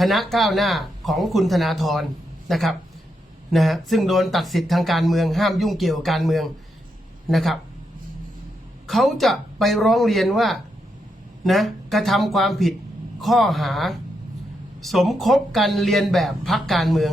คณะก้าวหน้าของคุณธนาธรนะครับนะฮะซึ่งโดนตัดสิทธิ์ทางการเมืองห้ามยุ่งเกี่ยวกับการเมืองนะครับเขาจะไปร้องเรียนว่านะกระทำความผิดข้อหา สมคบกันเรียนแบบพักการเมือง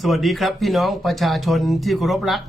สวัสดีครับพี่น้องประชาชนที่เคารพรัก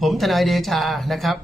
ผมทนายเดชานะครับ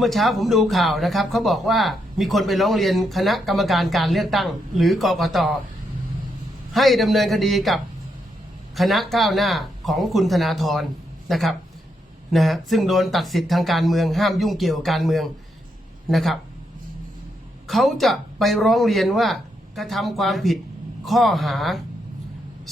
มื่อเช้าผมดูข่าวนะครับเขาบอกว่ามีคนไปร้องเรียนคณะกรรมการการเลือกตั้ง หรือกกตให้ดำเนินคดีกับคณะก้าวหน้าของคุณธนาธรนะครับนะฮะซึ่งโดนตัดสิทธิ์ทางการเมืองห้ามยุ่งเกี่ยวกับการเมืองนะครับเขาจะไปร้องเรียนว่ากระทำความผิดข้อหา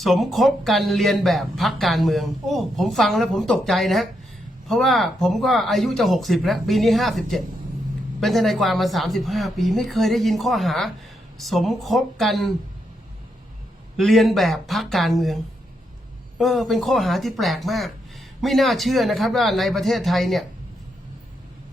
สมคบกันเรียนแบบพักการเมือง โอ้ ผมฟังแล้วผมตกใจนะฮะ เพราะว่าผมก็อายุจะหกสิบแล้ว ปีนี้ห้าสิบเจ็ดเป็นทนายความมาสามสิบห้าปีไม่เคยได้ยินข้อหา สมคบกันเรียนแบบพักการเมือง เออ เป็นข้อหาที่แปลกมาก ไม่น่าเชื่อนะครับว่าในประเทศไทยเนี่ย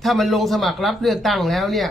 ถ้ามันลงสมัครรับเลือกตั้งแล้วเนี่ย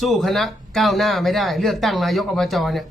สู้คณะก้าวหน้าไม่ได้ เลือกตั้งนายกอบจเนี่ย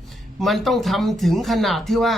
มันต้องทำถึงขนาดที่ว่า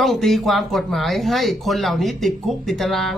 ต้องตีความกฎหมายให้คนเหล่านี้ติดคุกติดตาราง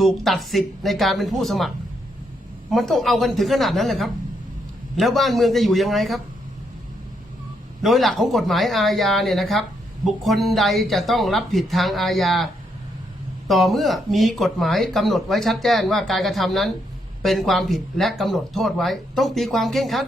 ถูกตัดสิทธิ์ในการเป็นผู้สมัคร มันต้องเอากันถึงขนาดนั้นเลยครับ แล้วบ้านเมืองจะอยู่ยังไงครับ โดยหลักของกฎหมายอาญาเนี่ยนะครับ บุคคลใดจะต้องรับผิดทางอาญา ต่อเมื่อมีกฎหมายกำหนดไว้ชัดแจ้งว่าการกระทำนั้น เป็นความผิดและกำหนดโทษไว้ ต้องตีความเคร่งคัด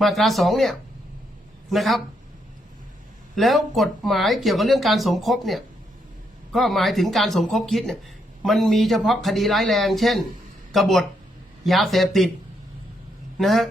มาตราสองเนี่ยนะครับ แล้วกฎหมายเกี่ยวกับเรื่องการสมคบเนี่ยก็หมายถึงการสมคบคิดเนี่ย มันมีเฉพาะคดีร้ายแรง เช่น กบฏยาเสพติดนะฮะ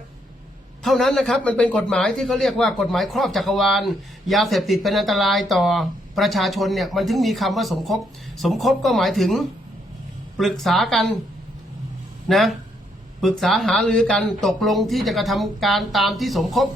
เท่านั้นนะครับมันเป็นกฎหมายที่เขาเรียกว่ากฎหมายครอบจักรวาล ยาเสพติดเป็นอันตรายต่อประชาชนเนี่ยมันถึงมีคำว่าสมคบ สมคบก็หมายถึงปรึกษากันนะปรึกษาหารือกันตกลงที่จะกระทำการตามที่สมคบ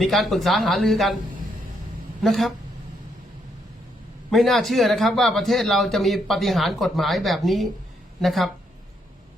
มีการปรึกษาหารือกันนะครับ ไม่น่าเชื่อนะครับ ว่าประเทศเราจะมีปฏิหารกฎหมายแบบนี้นะครับ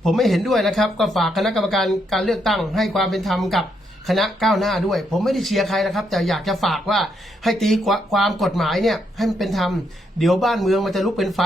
ผมไม่เห็นด้วยนะครับ ก็ฝากคณะกรรมการการเลือกตั้ง ให้ความเป็นธรรมกับคณะก้าวหน้าด้วย ผมไม่ได้เชียร์ใครนะครับ แต่อยากจะฝากว่าให้ตีความกฎหมายเนี่ย ให้มันเป็นธรรมเดี๋ยวบ้านเมืองมันจะลุกเป็นไฟ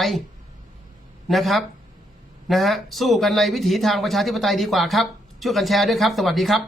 นะครับนะฮะสู้กันในวิถีทางประชาธิปไตยดีกว่าครับ ช่วยกันแชร์ด้วยครับ สวัสดีครับ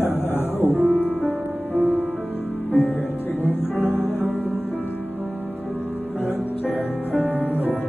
ดาวเมื่อถึงคราวรักจะกำหนด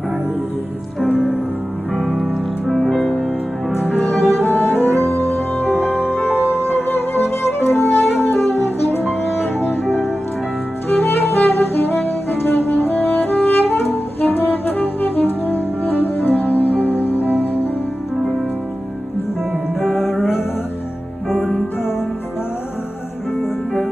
ให้เธอ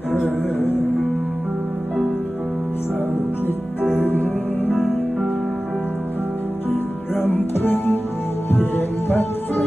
เธอเคิดถึงกิดรำพึงเพียงพัดเฟื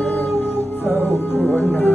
ากลัหา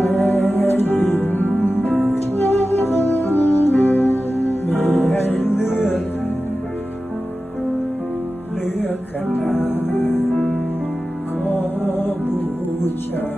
แม่ยิ้มีให้เลือกเลือกขนาดขอบูชา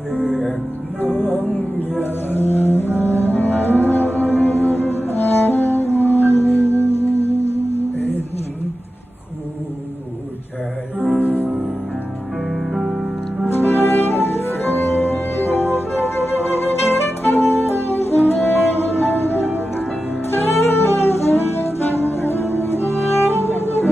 เลือก Của.